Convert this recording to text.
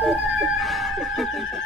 Ha ha ha ha!